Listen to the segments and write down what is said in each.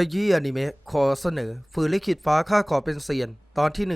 ขยี้อนิเมะขอเสนอ ฝืนลิขิตฟ้าข้าขอเป็นเซียน ตอนที่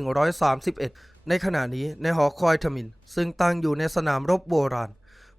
131 ในขณะนี้ในหอคอยทมิน ซึ่งตั้งอยู่ในสนามรบโบราณ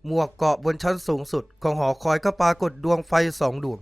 หมวกเกาะบนชั้นสูงสุด ของหอคอยก็ปรากฏดวงไฟสองดวง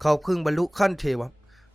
เขาเพิ่งบรรลุขั้นเทวะ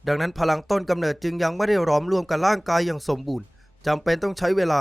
ดังนั้นพลังต้นกำเนิดจึงยังไม่ได้หลอมรวมกับร่างกายอย่างสมบูรณ์จำเป็นต้องใช้เวลา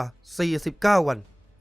49 วัน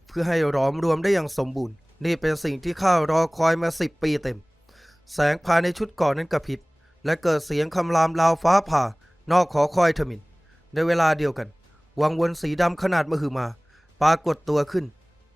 เพื่อให้หลอมรวมได้อย่างสมบูรณ์ นี่เป็นสิ่งที่ข้ารอคอยมา 10 ปีเต็ม แสงภายในชุดเก่อนนั้นกระพริบ และเกิดเสียงคำรามลาวฟ้าผ่า นอกขอคอยทมินในเวลาเดียวกัน วังวนสีดำขนาดมหึมา ปรากฏตัวขึ้น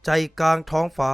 ใจกลางท้องฟ้า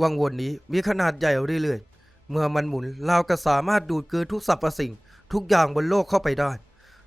วังวนนี้มีขนาดใหญ่เรื่อยๆ เมื่อมันหมุนลาวก็สามารถดูดกลืนทุกสรรพสิ่ง ทุกอย่างบนโลกเข้าไปได้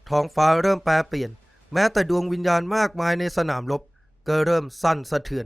ท้องฟ้าเริ่มแปรเปลี่ยน แม้แต่ดวงวิญญาณมากมายในสนามรบก็เริ่มสั่นสะเทือน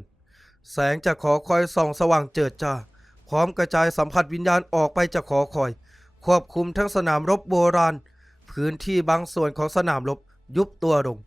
แสงจากขอคอยส่องสว่างเจิดจ้าพร้อมกระจายสัมผัสวิญญาณออกไปจากขอคอย ควบคุมทั้งสนามรบโบราณ พื้นที่บางส่วนของสนามรบยุบตัวลง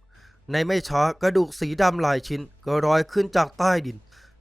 ในไม่ช้ากระดูกสีดำหลายชิ้นก็ลอยขึ้นจากใต้ดิน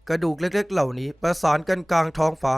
กระดูกเล็กๆ เหล่านี้ประสานกันกลางท้องฟ้า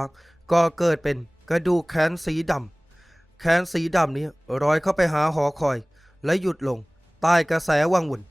ก็เกิดเป็นกระดูกแขนสีดำแขนสีดำนี้ลอยเข้าไปหาหอคอย และหยุดลง ใต้กระแสวังวน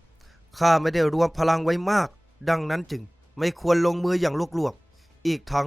ข้าไม่ได้รวมพลังไว้มาก ดังนั้นจึงไม่ควรลงมืออย่างลวกๆอีกทั้ง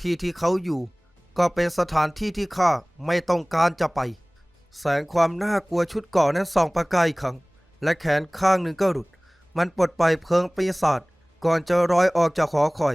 ที่ที่เขาอยู่ ก็เป็นสถานที่ที่ข้าไม่ต้องการจะไป แสงความน่ากลัวชุดเกาะนั้นส่องประกายอีกครั้งและแขนข้างหนึ่งก็หลุด มันปลดไปเพลิงปีศาจก่อนจะร้อยออกจากหอคอย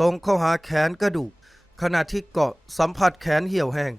ตรงเข้าหาแขนกระดูกขณะที่เกาะสัมผัสแขนเหี่ยวแห้ง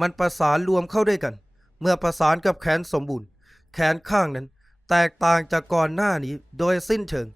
มันประสานรวมเข้าด้วยกัน เมื่อประสานกับแขนสมบูรณ์ แขนข้างนั้น แตกต่างจากก่อนหน้านี้โดยสิ้นเชิง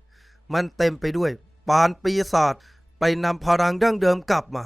มันเต็มไปด้วยปานปีศาจไปนำพลังดั้งเดิมกลับมา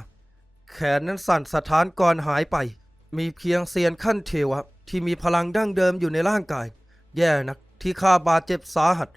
แขนนั้นสั่นสะท้านก่อนหายไป มีเพียงเซียนขั้นเทวะที่มีพลังดั้งเดิมอยู่ในร่างกาย แย่นักที่ข้าบาดเจ็บสาหัส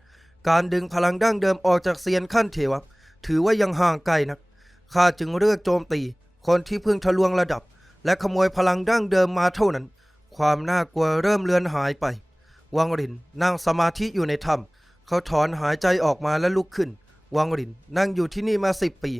การดึงพลังดั้งเดิมออกจากเซียนขั้นเทวะ ถือว่ายังห่างไกลนักข้าจึงเลือกโจมตี คนที่เพิ่งทะลวงระดับ และขโมยพลังดั้งเดิมมาเท่านั้น ความน่ากลัวเริ่มเลือนหายไป วังรินนั่งสมาธิอยู่ในถ้ำเขาถอนหายใจออกมาและลุกขึ้น วังรินนั่งอยู่ที่นี่มาสิบปี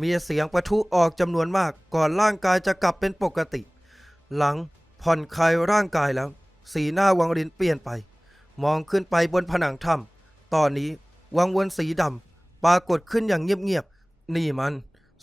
มีเสียงประทุออกจำนวนมากก่อนร่างกายจะกลับเป็นปกติ หลังผ่อนคลายร่างกายแล้ว สีหน้าวังรินเปลี่ยนไป มองขึ้นไปบนผนังถ้ำตอนนี้วังวนสีดำปรากฏขึ้นอย่างเงียบๆนี่มัน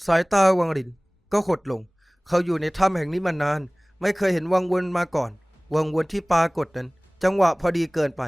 สายตาวังรินก็หดลง เขาอยู่ในถ้ำแห่งนี้มานาน ไม่เคยเห็นวังวนมาก่อน วังวนที่ปรากฏนั้น จังหวะพอดีเกินไป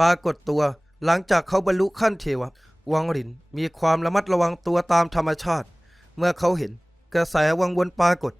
ปรากฏตัวหลังจากเขาบรรลุขั้นเทวะวังรินมีความระมัดระวังตัวตามธรรมชาติ เมื่อเขาเห็นกระแสวังวนปรากฏ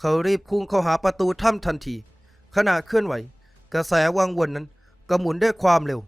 เขารีบพุ่งเข้าหาประตูถ้ำทันที ขณะเคลื่อนไหว กระแสวังวนนั้นก็หมุนด้วยความเร็ว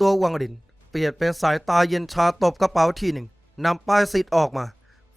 ตัววังรินเปลี่ยนเป็นสายตาเย็นชาตบกระเป๋าทีหนึ่งนำป้ายสิทธิ์ออกมา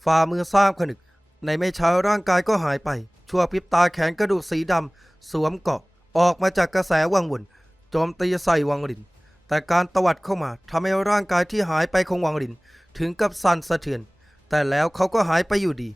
ฝ่ามือสร้างผนึก ในไม่ช้าร่างกายก็หายไป ชั่วพริบตาแขนกระดูกสีดำสวมเกาะออกมาจากกระแสวังวนโจมตีใส่วังริน แต่การตวัดเข้ามาทำให้ร่างกายที่หายไปของวังริน ถึงกับสั่นสะเทือน แต่แล้วเขาก็หายไปอยู่ดี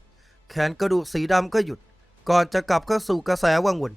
แขนกระดูกสีดำก็หยุด ก่อนจะกลับเข้าสู่กระแสวังวน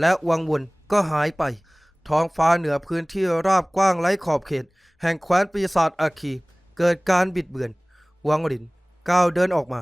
และวังวนก็หายไป ท้องฟ้าเหนือพื้นที่ราบกว้างไร้ขอบเขต แห่งแคว้นปีศาจอาคีเกิดการบิดเบือน วังรินก้าวเดินออกมา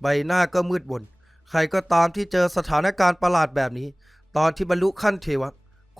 ใบหน้าก็มืดบน ใครก็ตามที่เจอสถานการณ์ประหลาดแบบนี้ ตอนที่บรรลุขั้นเทวะ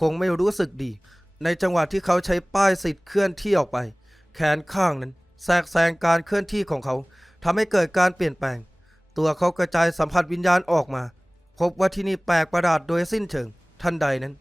คงไม่รู้สึกดี ในจังหวะที่เขาใช้ป้ายสิทธิ์เคลื่อนที่ออกไป แขนข้างนั้นแทรกแซงการเคลื่อนที่ของเขา ทำให้เกิดการเปลี่ยนแปลง ตัวเขากระจายสัมผัสวิญญาณออกมา พบว่าที่นี่แปลกประหลาดโดยสิ้นเชิง ทันใดนั้น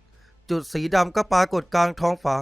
จุดสีดำก็ปรากฏกลางท้องฟ้า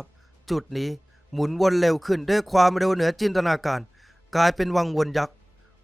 จุดนี้หมุนวนเร็วขึ้นด้วยความเร็วเหนือจินตนาการ กลายเป็นวังวนยักษ์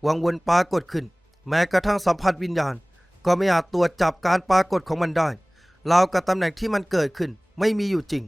วังวนปรากฏขึ้น แม้กระทั่งสัมผัสวิญญาณ ก็ไม่อาจตรวจจับการปรากฏของมันได้ราวกับตำแหน่งที่มันเกิดขึ้นไม่มีอยู่จริง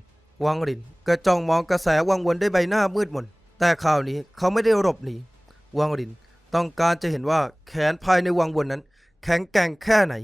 วังรินก็จ้องมองกระแสวังวนด้วยใบหน้ามืดมน แต่คราวนี้เขาไม่ได้หลบหนี วังริน ต้องการจะเห็นว่าแขนภายในวังวนนั้น แข็งแกร่งแค่ไหน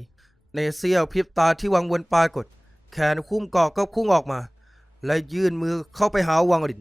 ในเสี้ยวพริบตาที่วังวนปรากฏแขนคุ้มกาะก็พุ่งออกมา และยื่นมือเข้าไปหาวังริน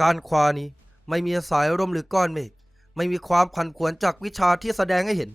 การควานี้ไม่มีสายลมหรือก้อนเมฆไม่มีความผันผวนจากวิชาที่แสดงให้เห็น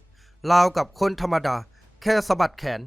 ราวกับคนธรรมดา แค่สะบัดแขน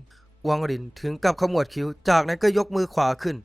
วังรินถึงกับขมวดคิ้ว จากนั้นก็ยกมือขวาขึ้น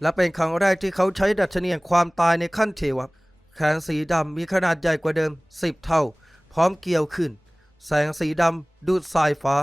และเป็นครั้งแรกที่เขาใช้ดัชนีแห่งความตายในขั้นเทวะแขนสีดำมีขนาดใหญ่กว่าเดิมสิบเท่า พร้อมเกี่ยวขึ้น แสงสีดำดูดสายฟ้า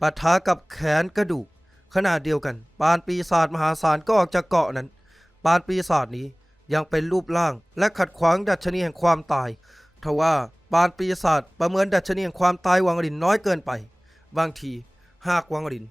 ปะทะกับแขนกระดูก ขณะเดียวกัน ปานปีศาจมหาศาลก็ออกจากเกาะนั้น ปานปีศาจนี้ยังเป็นรูปร่างและขัดขวางดัชนีแห่งความตายทว่าปานปีศาจประเมินดัชนีแห่งความตายวังรินน้อยเกินไป บางทีหากวังริน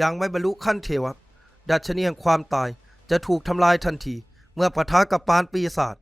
ยังไม่บรรลุขั้นเทวะดัชนีแห่งความตายจะถูกทำลายทันที เมื่อปะทะกับปานปีศาจ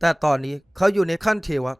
แต่ตอนนี้เขาอยู่ในขั้นเทวะ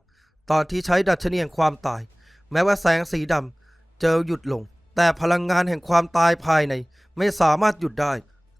ตอนที่ใช้ดัชนีแห่งความตาย แม้ว่าแสงสีดำจะหยุดลง แต่พลังงานแห่งความตายภายในไม่สามารถหยุดได้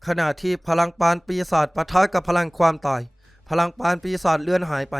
ขณะที่พลังปานปีศาจปะทะกับพลังความตาย พลังปานปีศาจเลื่อนหายไป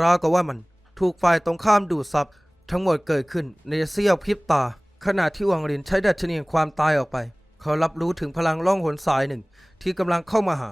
ราวกับว่ามันถูกฝ่ายตรงข้ามดูดซับทั้งหมดเกิดขึ้นในเสี้ยวพริบตา ขณะที่วังรินใช้ดัชนีแห่งความตายออกไป เขารับรู้ถึงพลังล่องหนสายหนึ่ง ที่กำลังเข้ามาหา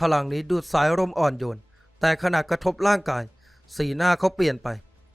พลังนี้ดูดสายลมอ่อนโยน แต่ขณะกระทบร่างกาย สีหน้าเขาเปลี่ยนไป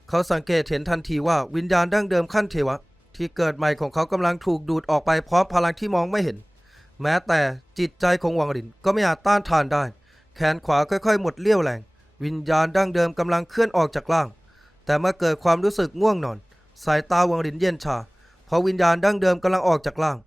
เขาสังเกตเห็นทันทีว่าวิญญาณดั้งเดิมขั้นเทวะ ที่เกิดใหม่ของเขากำลังถูกดูดออกไปพร้อมพลังที่มองไม่เห็น แม้แต่จิตใจของวังรินก็ไม่อาจต้านทานได้ แขนขวาค่อยๆ หมดเลี้ยวแรง วิญญาณดั้งเดิมกำลังเคลื่อนออกจากร่าง แต่เมื่อเกิดความรู้สึกง่วงนอน สายตาวังรินเย็นชาเพราะวิญญาณดั้งเดิมกำลังออกจากร่าง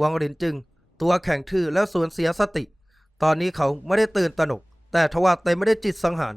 วังรินจึง ตัวแข็งทื่อแล้วสูญเสียสติ ตอนนี้เขาไม่ได้ตื่นตระหนก แต่ทว่าเต็มไม่ได้จิตสังหาร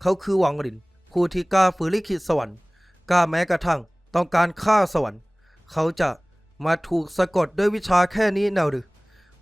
เขาคือวังริน ผู้ที่กล้าฝืนลิขิตสวรรค์ กล้าแม้กระทั่งต้องการฆ่าสวรรค์ เขาจะมาถูกสะกดด้วยวิชาแค่นี้แนวหรือ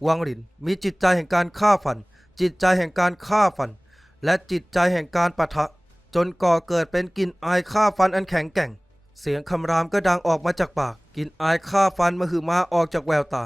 วังรินมีจิตใจแห่งการฆ่าฟัน จิตใจแห่งการฆ่าฟัน และจิตใจแห่งการปะทะ จนก่อเกิดเป็นกลิ่นอายฆ่าฟันอันแข็งแกร่ง เสียงคำรามก็ดังออกมาจากปากกลิ่นอายฆ่าฟันมหึมาออกจากแววตา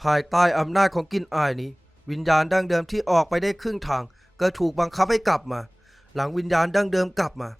ภายใต้อำนาจของกลิ่นอายนี้ วิญญาณดั้งเดิมที่ออกไปได้ครึ่งทาง ก็ถูกบังคับให้กลับมา หลังวิญญาณดั้งเดิมกลับมา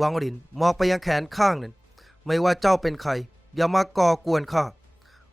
วังรินมองไปยังแขนข้างนั้นไม่ว่าเจ้าเป็นใคร อย่ามาก่อกวนข้า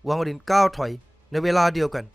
วังรินก้าวถอยในเวลาเดียวกัน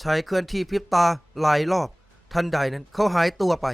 ใช้เคลื่อนที่พริบตาหลายรอบ ทันใดนั้นเขาหายตัวไป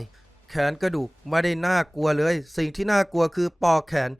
แขนกระดูกไม่ได้น่ากลัวเลย สิ่งที่น่ากลัวคือปอกแขน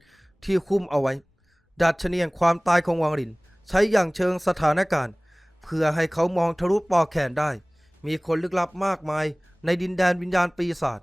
ที่คุ้มเอาไว้ ดัดชนีแห่งความตายของวังริน ใช้อย่างเชิงสถานการณ์ เพื่อให้เขามองทะลุปอกแขนได้ มีคนลึกลับมากมายในดินแดนวิญญาณปีศาจ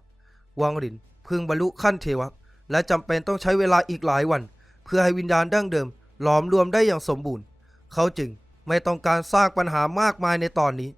วังรินพึ่งบรรลุขั้นเทวะ และจำเป็นต้องใช้เวลาอีกหลายวัน เพื่อให้วิญญาณดั้งเดิม หลอมรวมได้อย่างสมบูรณ์ เขาจึงไม่ต้องการสร้างปัญหามากมายในตอนนี้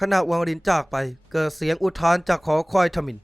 ขณะวังรินจากไปเกิดเสียงอุทานจากหอคอยทมิน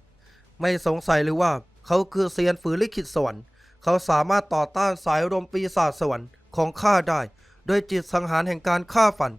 ไม่สงสัยหรือว่า เขาคือเซียนฝืนลิขิตสวรรค์ เขาสามารถต่อต้านสายลมปีศาจสวรรค์ของข้าได้ ด้วยจิตสังหารแห่งการฆ่าฟัน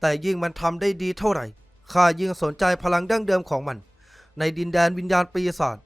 แต่ยิ่งมันทำได้ดีเท่าไหร่ข้ายิ่งสนใจพลังดั้งเดิมของมัน ในดินแดนวิญญาณปีศาจ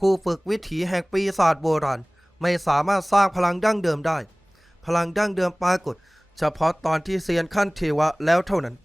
ผู้ฝึกวิถีแห่งปีศาจโบราณ ไม่สามารถสร้างพลังดั้งเดิมได้ พลังดั้งเดิมปรากฏ เฉพาะตอนที่เซียนขั้นเทวะแล้วเท่านั้น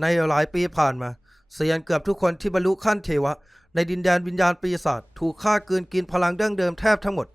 ในหลายปีผ่านมา เซียนเกือบทุกคนที่บรรลุขั้นเทวะ ในดินแดนวิญญาณปีศาจถูกฆ่ากืนกินพลังดั้งเดิมแทบทั้งหมด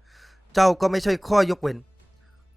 เจ้าก็ไม่ใช่ข้อยกเว้น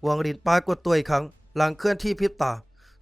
วังรินปรากฏตัวอีกครั้ง หลังเคลื่อนที่พิบตา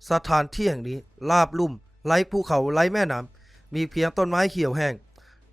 สถานที่แห่งนี้ลาบลุ่มไร้ภูเขาไร้แม่น้ำมีเพียงต้นไม้เหี่ยวแห้ง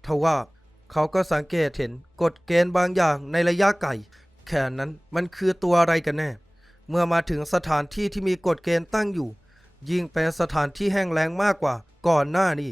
ทว่า เขาก็สังเกตเห็นกฎเกณฑ์บางอย่างในระยะไกลแค่นั้นมันคือตัวอะไรกันแน่ เมื่อมาถึงสถานที่ที่มีกฎเกณฑ์ตั้งอยู่ ยิ่งเป็นสถานที่แห้งแล้งมากกว่าก่อนหน้านี้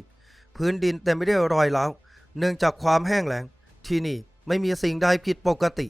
พื้นดินเต็มไปด้วยรอยร้าวเนื่องจากความแห้งแล้ง ที่นี่ไม่มีสิ่งใดผิดปกติ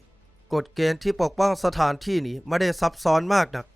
กฎเกณฑ์ที่ปกป้องสถานที่นี้ไม่ได้ซับซ้อนมากนัก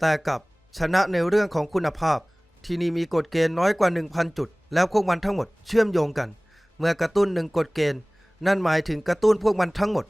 แต่กับชนะในเรื่องของคุณภาพ ที่นี่มีกฎเกณฑ์น้อยกว่า 1,000 จุด แล้วพวกมันทั้งหมดเชื่อมโยงกัน เมื่อกระตุ้นหนึ่งกฎเกณฑ์ นั่นหมายถึงกระตุ้นพวกมันทั้งหมด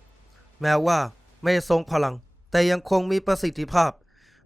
แม้ว่าไม่ทรงพลัง แต่ยังคงมีประสิทธิภาพ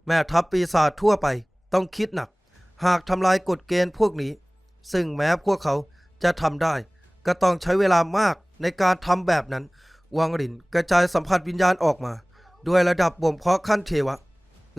แม่ทัพปีศาจทั่วไปต้องคิดหนัก หากทำลายกฎเกณฑ์พวกนี้ ซึ่งแม้พวกเขาจะทำได้ ก็ต้องใช้เวลามากในการทำแบบนั้น วังรินกระจายสัมผัสวิญญาณออกมา ด้วยระดับบ่มเพาะขั้นเทวะ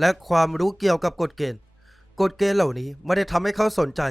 และความรู้เกี่ยวกับกฎเกณฑ์ กฎเกณฑ์เหล่านี้ไม่ได้ทำให้เขาสนใจ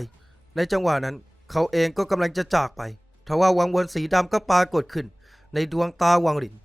ในจังหวะนั้น เขาเองก็กำลังจะจากไป ทว่าวังวนสีดำก็ปรากฏขึ้น ในดวงตาวังริน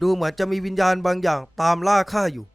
ดูเหมือนจะมีวิญญาณบางอย่างตามล่าข้าอยู่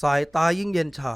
สายตายิ่งเย็นชา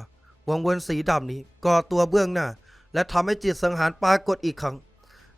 วังวนสีดำนี้ก่อตัวเบื้องหน้า และทำให้จิตสังหารปรากฏอีกครั้ง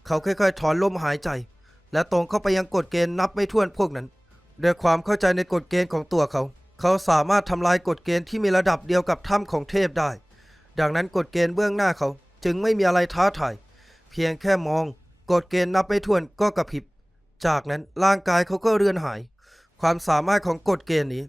เขาค่อยๆ ถอนลมหายใจ และตรงเข้าไปยังกฎเกณฑ์นับไม่ถ้วนพวกนั้นด้วยความเข้าใจในกฎเกณฑ์ของตัวเขา เขาสามารถทำลายกฎเกณฑ์ที่มีระดับเดียวกับถ้ำของเทพได้ ดังนั้นกฎเกณฑ์เบื้องหน้าเขาจึงไม่มีอะไรท้าทาย เพียงแค่มอง กฎเกณฑ์นับไม่ถ้วนก็กระพริบ จากนั้นร่างกายเขาก็เรือนหาย ความสามารถของกฎเกณฑ์นี้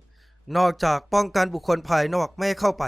นอกจากป้องกันบุคคลภายนอกไม่เข้าไป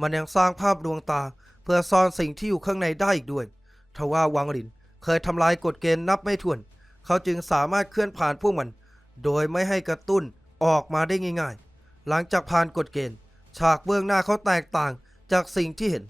มันยังสร้างภาพดวงตา เพื่อซ่อนสิ่งที่อยู่ข้างในได้อีกด้วยททว่าวังหลินเคยทำลายกฎเกณฑ์นับไม่ถ้วน เขาจึงสามารถเคลื่อนผ่านพวกมัน โดยไม่ให้กระตุ้นออกมาได้ง่าย ๆ หลังจากผ่านกฎเกณฑ์ ฉากเบื้องหน้าเขาแตกต่างจากสิ่งที่เห็น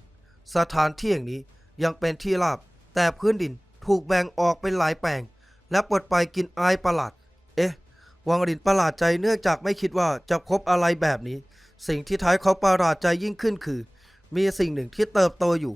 สถานที่อย่างนี้ยังเป็นที่ราบแต่พื้นดิน ถูกแบ่งออกเป็นหลายแปลง และปลดไปกินอายประหลาด เอ๊ะ วังหลินประหลาดใจเนื่องจากไม่คิดว่าจะพบอะไรแบบนี้ สิ่งที่ท้ายเขาประหลาดใจยิ่งขึ้นคือ มีสิ่งหนึ่งที่เติบโตอยู่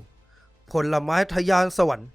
ผลไม้ทะยานสวรรค์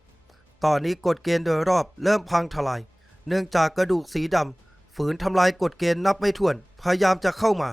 ตอนนี้กฎเกณฑ์โดยรอบเริ่มพังทลาย เนื่องจากกระดูกสีดำฝืนทำลายกฎเกณฑ์นับไม่ถ้วน พยายามจะเข้ามา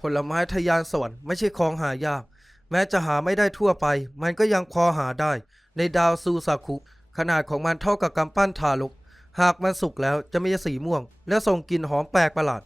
ผลไม้ทะยานสวรรค์ไม่ใช่ของหายากแม้จะหาไม่ได้ทั่วไป มันก็ยังพอหาได้ในดาวซูซาคุ ขนาดของมันเท่ากับกำปั้นทารก หากมันสุกแล้วจะมีสีม่วง และส่งกลิ่นหอมแปลกประหลาด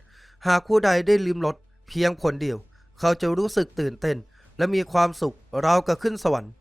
หากผู้ใดได้ลิ้มรสเพียงผลเดียว เขาจะรู้สึกตื่นเต้น และมีความสุขราวกับขึ้นสวรรค์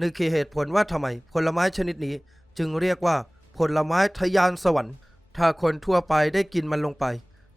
นี่คือเหตุผลว่าทำไมผลไม้ชนิดนี้ จึงเรียกว่าผลไม้ทยานสวรรค์ ถ้าคนทั่วไปได้กินมันลงไป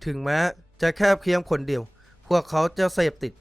ถึงแม้จะแค่เพียงผลเดียว พวกเขาจะเสพติด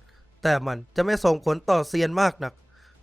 แต่มันจะไม่ส่งผลต่อเซียนมากนัก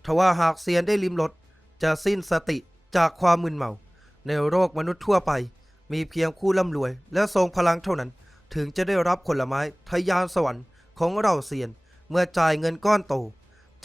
ทว่าหากเซียนได้ลิ้มรสจะสิ้นสติ จากความมึนเมา ในโลกมนุษย์ทั่วไป มีเพียงผู้ร่ำรวย และทรงพลังเท่านั้น ถึงจะได้รับผลไม้ทยานสวรรค์ของเราเซียน เมื่อจ่ายเงินก้อนโต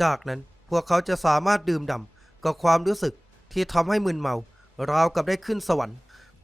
จากนั้นพวกเขาจะสามารถดื่มด่ำกับความรู้สึกที่ทำให้มึนเมาราวกับได้ขึ้นสวรรค์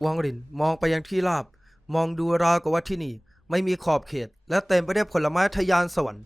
วังรินมองไปยังที่ราบ มองดูราวกับว่าที่นี่ ไม่มีขอบเขต และเต็มไปด้วยผลไม้ทยานสวรรค์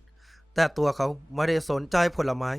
แต่ตัวเขาไม่ได้สนใจผลไม้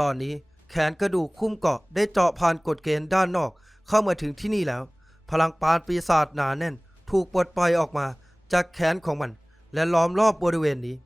ตอนนี้ แขนกระดูกคุ้มเกาะได้เจาะผ่านกฎเกณฑ์ด้านนอก เข้ามาถึงที่นี่แล้ว พลังปานปีศาจหนาแน่น ถูกปลดปล่อยออกมา จากแขนของมัน และล้อมรอบบริเวณนี้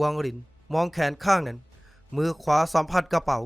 วังรินมองแขนข้างนั้น มือขวาสัมผัสกระเป๋า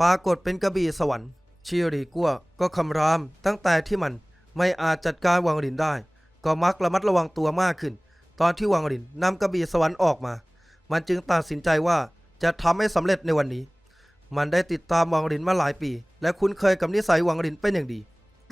ปรากฏเป็นกระบี่สวรรค์ชิรีกัวก็คำรามตั้งแต่ที่มันไม่อาจจัดการวังรินได้ ก็มักระมัดระวังตัวมากขึ้น ตอนที่วังรินนำกระบี่สวรรค์ออกมา มันจึงตัดสินใจว่าจะทำให้สำเร็จในวันนี้ มันได้ติดตามวังรินมาหลายปี และคุ้นเคยกับนิสัยวังรินเป็นอย่างดี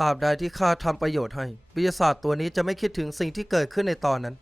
ตราบใดที่ข้าทำประโยชน์ให้ปีศาจตัวนี้จะไม่คิดถึงสิ่งที่เกิดขึ้นในตอนนั้น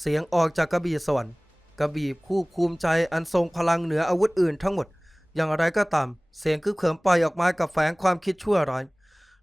เสียงออกจากกระบี่สวรรค์กระบี่ผู้ภูมิใจอันทรงพลังเหนืออาวุธอื่นทั้งหมด อย่างไรก็ตาม เสียงคือเขิมปล่อยออกมากับแฝงความคิดชั่วร้าย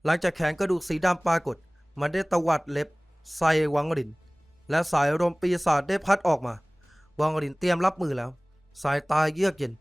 หลังจากแขนกระดูกสีดำปรากฏ มันได้ตวัดเล็บใส่วังริน และสายลมปีศาจได้พัดออกมา วังรินเตรียมรับมือแล้ว สายตาเยือกเย็น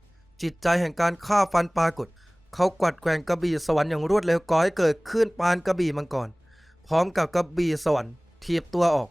จิตใจแห่งการฆ่าฟันปรากฏ เขากวัดแกว่งกระบี่สวรรค์อย่างรวดเร็วก่อให้เกิดขึ้นปานกระบี่มังกรพร้อมกับกระบี่สวรรค์ทีบตัวออก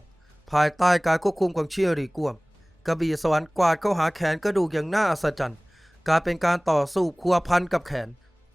ภายใต้การควบคุมของเชียรีกวมกระบี่สวรรค์กวาดเข้าหาแขนกระดูกอย่างน่าอัศจรรย์การเป็นการต่อสู้พัวพันกับแขน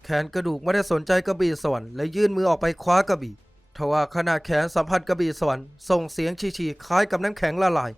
แขนกระดูกไม่ได้สนใจกระบี่สวรรค์และยื่นมือออกไปคว้ากระบี่ทว่าขณะแขนสัมผัสกระบี่สวรรค์ส่งเสียงชีๆคล้ายกับน้ำแข็งละลาย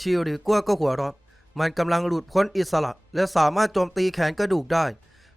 ชิวหรือกลัวก็หัวเราะ มันกำลังหลุดพ้นอิสระ และสามารถโจมตีแขนกระดูกได้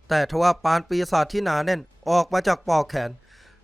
แต่ทว่าปานปีศาจที่หนาแน่นออกมาจากปอกแขน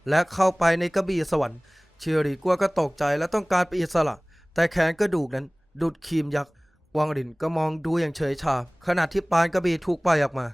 และเข้าไปในกระบี่สวรรค์เชียรีกัวก็ตกใจและต้องการเป็นอิสระ แต่แขนกระดูกนั้นดุดคีมยักษ์วังรินก็มองดูอย่างเฉยชา ขณะที่ปานกระบี่ถูกปล่อยออกมา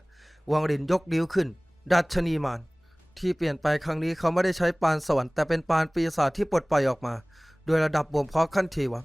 วังรินยกนิ้วขึ้น ดัชนีมาน ที่เปลี่ยนไปครั้งนี้เขาไม่ได้ใช้ปานสวรรค์แต่เป็นปานปีศาจที่ปลดปล่อยออกมา โดยระดับบ่มเพาะขั้นเทวะ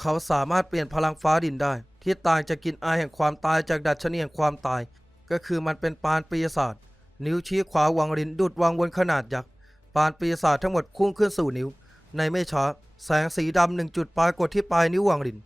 เขาสามารถเปลี่ยนพลังฟ้าดินได้ ที่ต่างจากกินอายแห่งความตายจากดัชนีแห่งความตาย ก็คือมันเป็นปานปีศาจนิ้วชี้ขวาวังรินดุดวางบนขนาดยักษ์ปานปีศาจทั้งหมดพุ่งขึ้นสู่นิ้ว ในไม่ช้าแสงสีดำหนึ่งจุดปรากฏที่ปลายนิ้ววังริน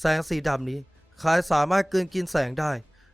แสงสีดำนี้คล้ายสามารถกลืนกินแสงได้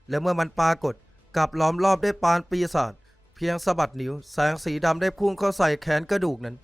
และเมื่อมันปรากฏกลับล้อมรอบได้ปานปีศาจเพียงสะบัดนิ้ว แสงสีดำได้พุ่งเข้าใส่แขนกระดูกนั้น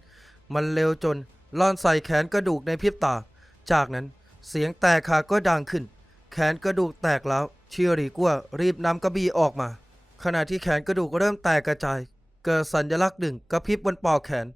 มันเร็วจนล่อนใส่แขนกระดูกในพริบตา จากนั้นเสียงแตกขาก็ดังขึ้น แขนกระดูกแตกแล้วเชียรีกัวรีบนำกระบี่ออกมา ขณะที่แขนกระดูกเริ่มแตกกระจาย เกิดสัญลักษณ์หนึ่งกระพริบบนปอกแขน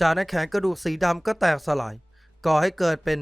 จากนั้นแขนกระดูกสีดำก็แตกสลาย ก่อให้เกิดเป็น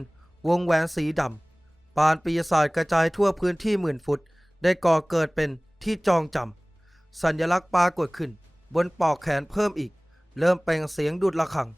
วงแหวนสีดำปานปีศาจกระจายทั่วพื้นที่หมื่นฟุต ได้ก่อเกิดเป็นที่จองจำสัญลักษณ์ปรากฏขึ้น บนปอกแขนเพิ่มอีก เริ่มเปล่งเสียงดุดระฆัง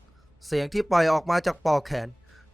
เสียงที่ปล่อยออกมาจากปอกแขน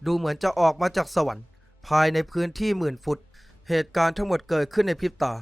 ดูเหมือนจะออกมาจากสวรรค์ ภายในพื้นที่หมื่นฟุต เหตุการณ์ทั้งหมดเกิดขึ้นในพริบตา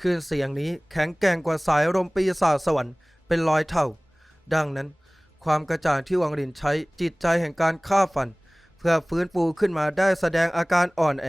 คลื่นเสียงนี้แข็งแกร่งกว่าสายลมปีศาจสวรรค์เป็นร้อยเท่า ดังนั้น ความกระจ่างที่วังรินใช้จิตใจแห่งการฆ่าฟัน เพื่อฟื้นฟูขึ้นมาได้แสดงอาการอ่อนแอ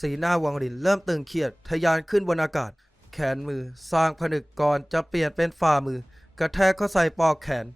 สีหน้าวังรินเริ่มตึงเครียดทะยานขึ้นบนอากาศ แขนมือสร้างผนึกก่อนจะเปลี่ยนเป็นฝ่ามือ กระแทกเข้าใส่ปลอกแขน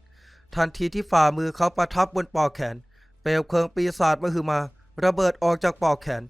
ทันทีที่ฝ่ามือเขาประทับบนปลอกแขน เปลวเพลิงปีศาจมหึมา ระเบิดออกจากปลอกแขน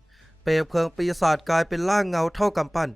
เปลเพลิงปีศาจกลายเป็นร่างเงาเท่ากำปั้น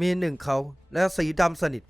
มีหนึ่งเขาและสีดำสนิท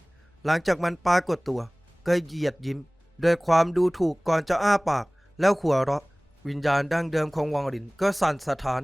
หลังจากมันปรากฏตัว ก็เหยียดยิ้มด้วยความดูถูกก่อนจะอ้าปาก แล้วหัวเราะ วิญญาณดั้งเดิมของวังลินก็สั่นสะท้าน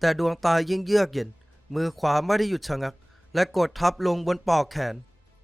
แต่ดวงตายิ่งเยือกเย็น มือขวาไม่ได้หยุดชะงัก และกดทับลงบนปอกแขน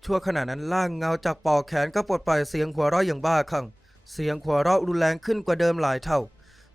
ชั่วขณะนั้นร่างเงาจากปอกแขนก็ปลดปล่อยเสียงหัวเราะอย่างบ้าคลั่งเสียงหัวเราะรุนแรงขึ้นกว่าเดิมหลายเท่า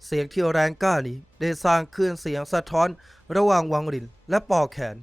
เสียงที่แรงกล้านี้ได้สร้างคลื่นเสียงสะท้อนระหว่างวังลินและปอกแขน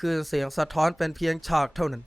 คลื่นเสียงสะท้อนเป็นเพียงฉากเท่านั้น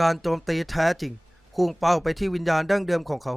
การโจมตีแท้จริงพุ่งเป้าไปที่วิญญาณดั้งเดิมของเขา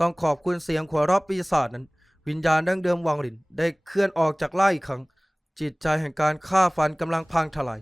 ต้องขอบคุณเสียงหัวเราะปีศาจนั้น วิญญาณดั้งเดิมวังลินได้เคลื่อนออกจากไล่อีกครั้ง จิตใจแห่งการฆ่าฟันกำลังพังทลาย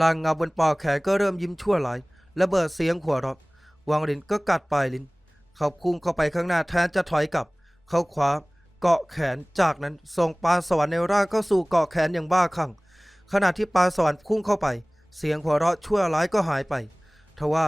ร่างเงาบนปอกแขนก็เริ่มยิ้มชั่วร้ายระเบิดเสียงหัวเราะวังลินก็กัดปลายลิ้น เขาพุ่งเข้าไปข้างหน้าแทนจะถอยกลับ เขาคว้า เกาะแขน จากนั้นส่งปานสวรรค์ในร่างเข้าสู่เกาะแขนอย่างบ้าคลั่ง ขณะที่ปานสวรรค์พุ่งเข้าไป เสียงหัวเราะชั่วร้ายก็หายไป ทว่า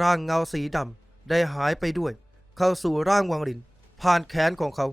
ร่างเงาสีดำได้หายไปด้วย เข้าสู่ร่างวังลิน ผ่านแขนของเขา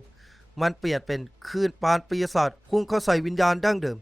มันเปลี่ยนเป็นคลื่นปานปีศาจพุ่งเข้าใส่วิญญาณดั้งเดิม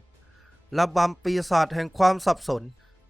ระบำปีศาจแห่งความสับสน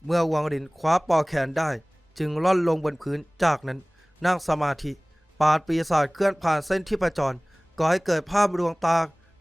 เมื่อวังลินคว้าปอแขนได้ จึงล่อนลงบนพื้นจากนั้นนั่งสมาธิปานปีศาจเคลื่อนผ่านเส้นที่ประจร ก่อให้เกิดภาพดวงตา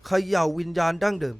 เขย่าวิญญาณดั้งเดิม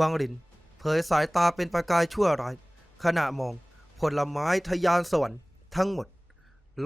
วังลิน เผยสายตาเป็นประกายชั่วร้าย ขณะมอง ผลไม้ทยานสวรรค์ทั้งหมด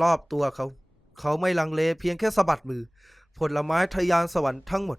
รอบตัวเขา เขาไม่ลังเลเพียงแค่สะบัดมือ ผลไม้ทยานสวรรค์ทั้งหมด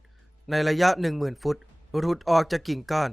ในระยะหนึ่งหมื่นฟุตหลุดออกจากกิ่งก้าน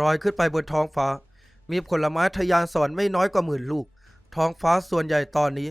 ลอยขึ้นไปบนท้องฟ้า มีผลไม้ทยานสวรรค์ไม่น้อยกว่าหมื่นลูก ท้องฟ้าส่วนใหญ่ตอนนี้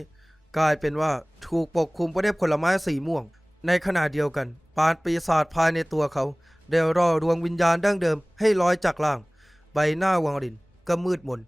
กลายเป็นว่าถูกปกคลุมไปด้วยผลไม้สีม่วง ในขณะเดียวกัน ปานปีศาจภายในตัวเขา ได้รอรวงวิญญาณดั้งเดิมให้ลอยจากล่าง ใบหน้าวังรินก็มืดมน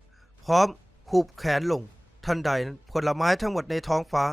พร้อมหุบแขนลง ทันใดนั้นผลไม้ทั้งหมดในท้องฟ้า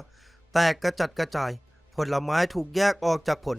แตกกระจัดกระจาย ผลไม้ถูกแยกออกจากผล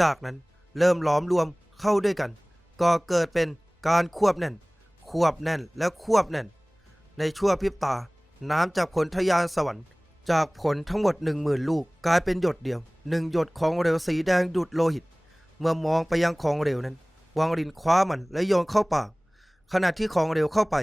จากนั้นเริ่มหลอมรวมเข้าด้วยกัน ก็เกิดเป็นการควบแน่น ควบแน่นและควบแน่น ในชั่วพริบตา น้ำจากผลทยานสวรรค์ จากผลทั้งหมดหนึ่งหมื่นลูกกลายเป็นหยดเดียว หนึ่งหยดของเหลวสีแดงดุดโลหิต เมื่อมองไปยังของเหลวนั้นวางรินคว้ามันและโยนเข้าปาก ขณะที่ของเหลวเข้าไป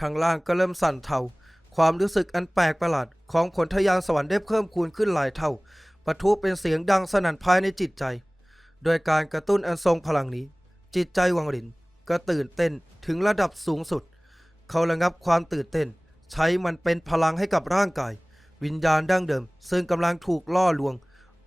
ทางล่างก็เริ่มสั่นเทา ความรู้สึกอันแปลกประหลาดของผลทยานสวรรค์ได้เพิ่มคูณขึ้นหลายเท่า ปะทุเป็นเสียงดังสนั่นภายในจิตใจ โดยการกระตุ้นอันทรงพลังนี้ จิตใจวังรินก็ตื่นเต้นถึงระดับสูงสุด เขาระงับความตื่นเต้น ใช้มันเป็นพลังให้กับร่างกาย วิญญาณดั้งเดิม ซึ่งกำลังถูกล่อลวง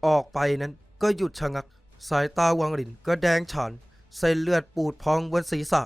ออกไปนั้นก็หยุดชะงัก สายตาวังรินก็แดงฉาน เส้นเลือดปูดพองบนศีรษะ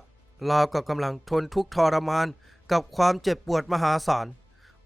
ราวกับกำลังทนทุกข์ทรมานกับความเจ็บปวดมหาศาล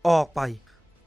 ออกไป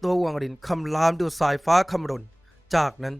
ตัววังรินคำรามดูสายฟ้าคำรน จากนั้น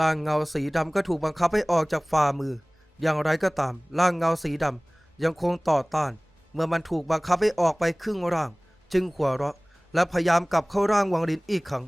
ร่างเงาสีดำก็ถูกบังคับให้ออกจากฝ่ามือ อย่างไรก็ตามร่างเงาสีดำยังคงต่อต้าน เมื่อมันถูกบังคับให้ออกไปครึ่งร่าง จึงหัวเราะ และพยายามกลับเข้าร่างวังรินอีกครั้ง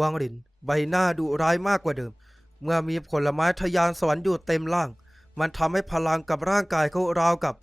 วังริน ใบหน้าดุร้ายมากกว่าเดิม เมื่อมีผลไม้ทะยานสวรรค์อยู่เต็มร่าง มันทำให้พลังกับร่างกายเขาราวกับ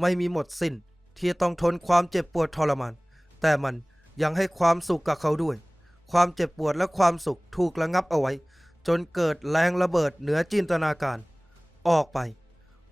ไม่มีหมดสิ้น ที่ต้องทนความเจ็บปวดทรมาน แต่มันยังให้ความสุขกับเขาด้วย ความเจ็บปวดและความสุขถูกระงับเอาไว้ จนเกิดแรงระเบิดเหนือจินตนาการ ออกไป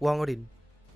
วังริน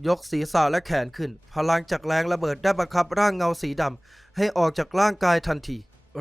ยกศีรษะและแขนขึ้น พลังจากแรงระเบิดได้บังคับร่างเงาสีดำให้ออกจากร่างกายทันที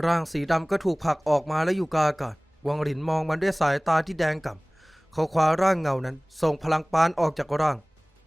ร่างสีดำก็ถูกผลักออกมาและอยู่กลางอากาศ วังรินมองมันด้วยสายตาที่แดงก่ำเขาคว้าร่างเงานั้น ส่งพลังปานออกจากร่าง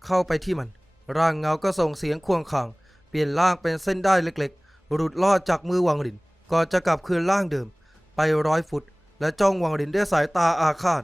เข้าไปที่มัน ร่างเงาก็ส่งเสียงควงคาง เปลี่ยนร่างเป็นเส้นได้เล็กๆ หลุดลอดจากมือวังริน ก่อนจะกลับคืนร่างเดิม ไปร้อยฟุต และจ้องวังรินด้วยสายตาอาฆาต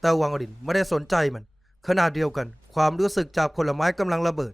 แต่วังรินไม่ได้สนใจมัน ขณะเดียวกัน ความรู้สึกจากผลไม้กำลังระเบิด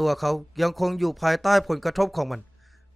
ตัวเขายังคงอยู่ภายใต้ผลกระทบของมัน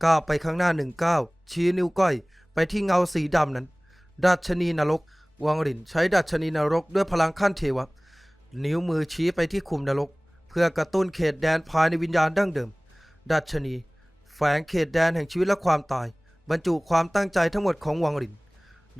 ก้าวไปข้างหน้าหนึ่งก้าวชี้นิ้วก้อย ไปที่เงาสีดำนั้น ดัชนีนรก วังรินใช้ดัชนีนรกด้วยพลังขั้นเทวะ นิ้วมือชี้ไปที่คุมนรก เพื่อกระตุ้นเขตแดนภายในวิญญาณดั้งเดิม ดัชนี แฝงเขตแดนแห่งชีวิตและความตาย บรรจุความตั้งใจทั้งหมดของวังริน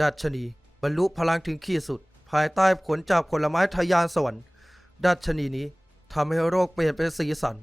ดัชนี บรรลุพลังถึงขีดสุด ภายใต้ผลจากผลไม้ทยานสวรรค์ ดัชนีนี้ทำให้โรคเปลี่ยนเป็นสีสัน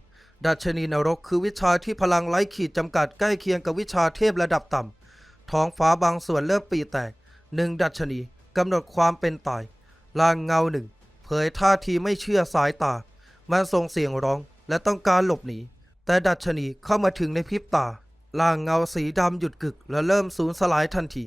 ดัชนีนรกคือวิชาที่พลังไร้ขีดจำกัดใกล้เคียงกับวิชาเทพระดับต่ำ ท้องฟ้าบางส่วนเริ่มปีแตกหนึ่งดัชนีกำหนดความเป็นตายร่างเงาหนึ่งเผยท่าทีไม่เชื่อสายตา มันส่งเสียงร้องและต้องการหลบหนี แต่ดัชนีเข้ามาถึงในพริบตาร่างเงาสีดำหยุดกึก และเริ่มสูญสลายทันที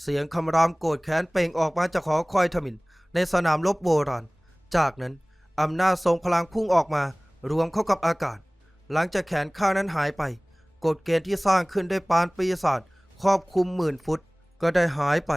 เสียงคำรามโกรธแค้นเป่งออกมาจากหอคอยทมินในสนามรบโบราณ จากนั้นอำนาจทรงพลังพุ่งออกมา รวมเข้ากับอากาศ หลังจากแขนข้างนั้นหายไป กฎเกณฑ์ที่สร้างขึ้นด้วยปานปีศาจครอบคลุมหมื่นฟุต ก็ได้หายไป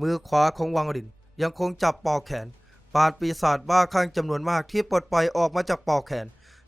มือขวาของวังรินยังคงจับปอกแขน ปานปีศาจบ้าคลั่งจำนวนมากที่ปลดปล่อยออกมาจากปอกแขน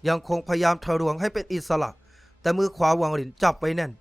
ยังคงพยายามทะลวงให้เป็นอิสระ แต่มือขวาวังรินจับไว้แน่น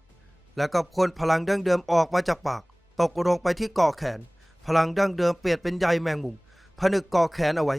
แล้วก็พ่นพลังดั้งเดิมออกมาจากปาก ตกลงไปที่เกาะแขน พลังดั้งเดิมเปลี่ยนเป็นใยแมงมุมผนึกเกาะแขนเอาไว้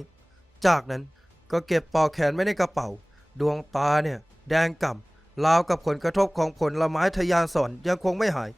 จากนั้น ก็เก็บปอกแขนไว้ในกระเป๋า ดวงตาเนี่ย แดงก่ำราวกับผลกระทบของผลละไม้ทยานสอนยังคงไม่หาย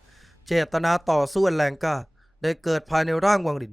เจตนาต่อสู้แรงกล้า ได้เกิดภายในร่างวังริน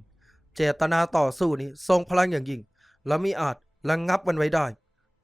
เจตนาต่อสู้นี้ทรงพลังอย่างยิ่ง และมิอาจระงงับมันไว้ได้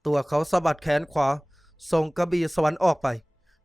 ตัวเขาสะบัดแขนขวาส่งกระบี่สวรรค์ออกไป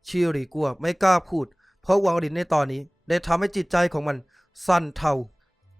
ชิริกัวไม่กล้าพูด เพราะวังรินในตอนนี้ได้ทำให้จิตใจของมันสั่นเทา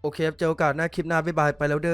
โอเคครับเจอโอกาสหน้าคลิปหน้าบ๊ายบายไปแล้วเด้อ